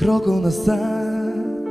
кроку назад,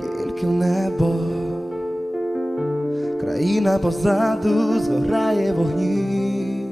тільки в небо, країна позаду згорає вогні.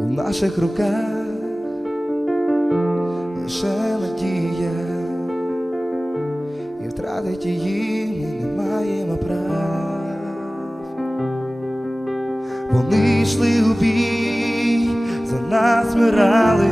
У наших руках лише надія, і втратить її ми не маємо прав. Вони йшли у бій, нас вмирали,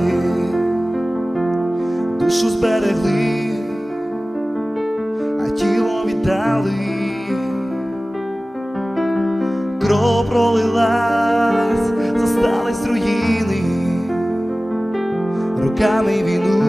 душу зберегли, а тіло віддали, кров пролилась, застались руїни, руками війну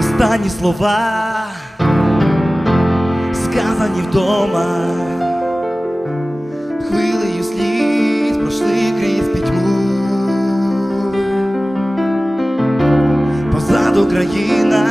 Останні слова сказані вдома, хвилею сліз пройшли крізь пітьму. Позаду країна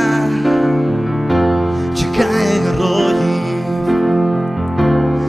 чекає героїв,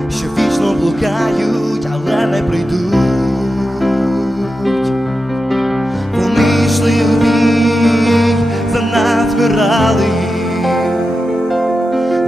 що вічно блукають, але не прийдуть. обрали,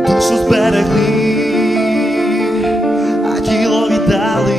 душу зберегли, а тіло віддали,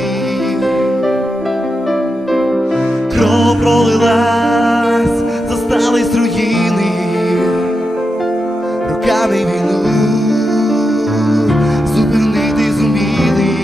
кров пролилась, зостались руїни, руками війну зупинити зуміли,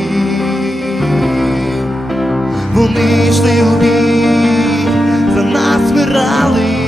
вони йшли у бій, за нас вмирали.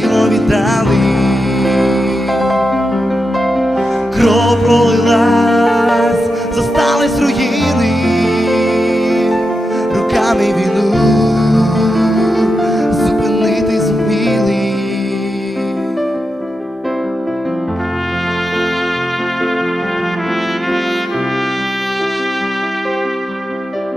тіло віддали.